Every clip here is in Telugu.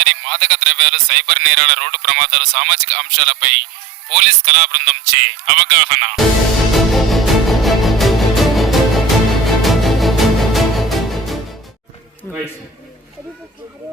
రహదారి మాదక ద్రవ్యాలు సైబర్ నేరాల రోడ్డు ప్రమాదాలు సామాజిక అంశాలపై పోలీస్ కళా బృందం చే అవగాహన.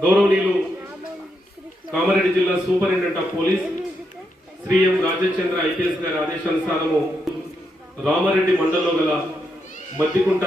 గౌరవనీయులు కామారెడ్డి జిల్లా superintendent of police Shri M Rajachandra IPS గారి ఆదేశానుసారము రామారెడ్డి మండలంలో గల మద్దికుంట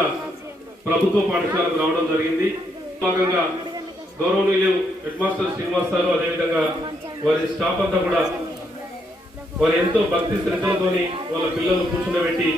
ప్రభుత్వ పాఠశాలకు రావడం జరిగింది. భాగంగా గౌరవనీయులు హెడ్ మాస్టర్ శ్రీనివాస్ గారు అదేవిధంగా వారి స్టాఫ్ అంతా కూడా వారు ఎంతో భక్తి శ్రద్ధలతోని వాళ్ళ పిల్లలు కూర్చుండబెట్టి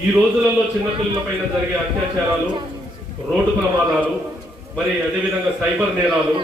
ఈ రోజులలో చిన్నపిల్లల పైన జరిగే అత్యాచారాలు రోడ్డు ప్రమాదాలు మరి అదేవిధంగా సైబర్ నేరాలు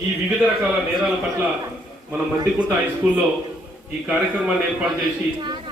ఈ వివిధ రకాల నేరాల పట్ల మన మద్దికుంట హై స్కూల్లో ఈ కార్యక్రమాన్ని ఏర్పాటు చేసి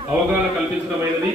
అవగాహన కల్పించడమైనది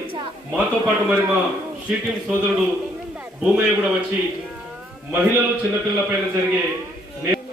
మాతో పాటు మరి మా షీటింగ్ సోదరుడు భూమయ్య కూడా వచ్చి మహిళలు చిన్నపిల్లల పైన జరిగే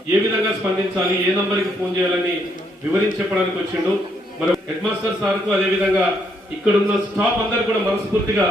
ఏ విధంగా స్పందించాలి ఏ నంబర్కి ఫోన్ చేయాలని వివరించి చెప్పడానికి వచ్చిండు. మరి హెడ్ మాస్టర్ సార్కు అదే విధంగా ఇక్కడ ఉన్న స్టాఫ్ అందరు కూడా మనస్ఫూర్తిగా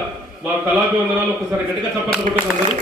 మా కళాభివందనాలు ఒకసారి గట్టిగా చప్పట్లు కొట్టుకుని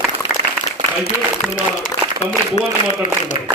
థ్యాంక్ యూ ఇప్పుడు మా తమ్ముడు భువన్ మాట్లాడుతున్నారు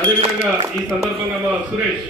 అదేవిధంగా ఈ సందర్భంగా మా సురేష్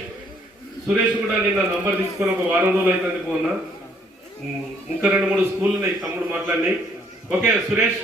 సురేష్ కూడా నిన్న నంబర్ తీసుకొని ఒక వారం రోజులు అవుతుంది పోన్న ఇంకా రెండు మూడు స్కూల్ ఉన్నాయి తమ్ముడు మాట్లాడినాయి ఓకే సురేష్.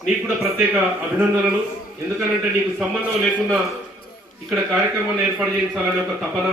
నీకు కూడా ప్రత్యేక అభినందనలు. ఎందుకనంటే నీకు సంబంధం లేకుండా ఇక్కడ కార్యక్రమాన్ని ఏర్పాటు చేయించాలనే ఒక తపన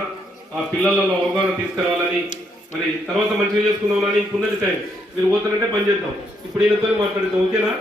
ఆ పిల్లలలో అవగాహన తీసుకురావాలని మరి తర్వాత మంచిగా చేసుకుందామని ఉన్నది టైం మీరు పోతానంటే పని చేద్దాం. ఇప్పుడు ఈయనతో మాట్లాడుతాం ఓకేనా?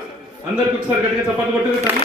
అందరికి ఒకసారి గట్టిగా చప్పట్లు కొట్టుకుంటాను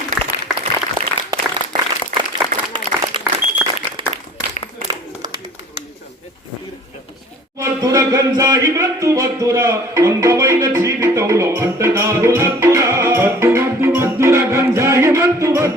వద్దుర గంజాయి మత్తు వద్దుర అందమైన జీవి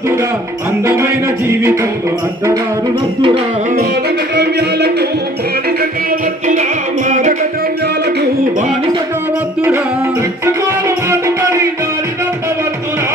వద్దుర అందమైన జీవితంలో అద్దరారు వద్దురా మాదక ద్రవ్యాలకు బానిస కావద్దురా మారక ద్రవ్యాలకు బానిస కావద్దురా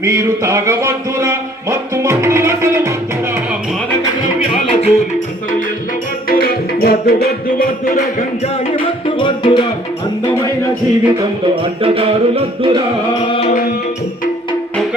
మీరు తాగవద్దురా మత్తు మందులసలు వద్దురా. మాదక ద్రవ్యాల జోలి అసలు ఎల్లవద్దురా. వద్దు వద్దు వద్దుర గంజాయి వద్దు వద్దురా. అందమైన జీవితంలో అడ్డదారులద్దురా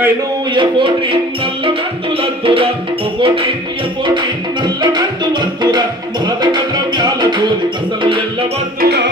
ఒకైను ఎపోటి నల్ల మందులద్దురా ఒకటి ఎపోటి నల్ల మందు వద్దురా మాదక ద్రవ్యాల జోలి అసలు ఎల్లవద్దురా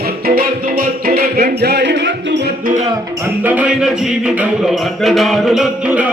వద్దు వద్దు వద్దురా గంజాయి వద్దు వద్దురా అందమైన జీవితంలో అడ్డదారులద్దురా.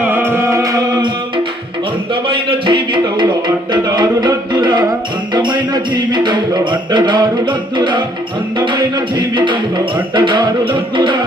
అందమైన జీవితంలో అడ్డదారులద్దురా అందమైన జీవితంలో అడ్డదారులద్దురా అందమైన జీవితంలో అడ్డదారులద్దురా.